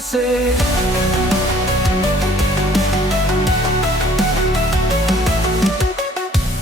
আছে।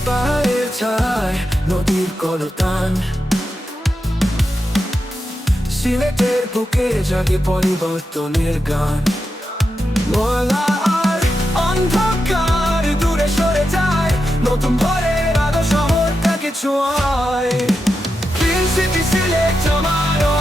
পায়ের ছায় নদীর কলতান। সিলেটের বুকে জাগে পরিবর্তনের গান। মলা আর অন্ধকার দূরে সরে যায়। নতুন ভরের আলো শহরটাকে ছোঁয়ায় সিলেট আমার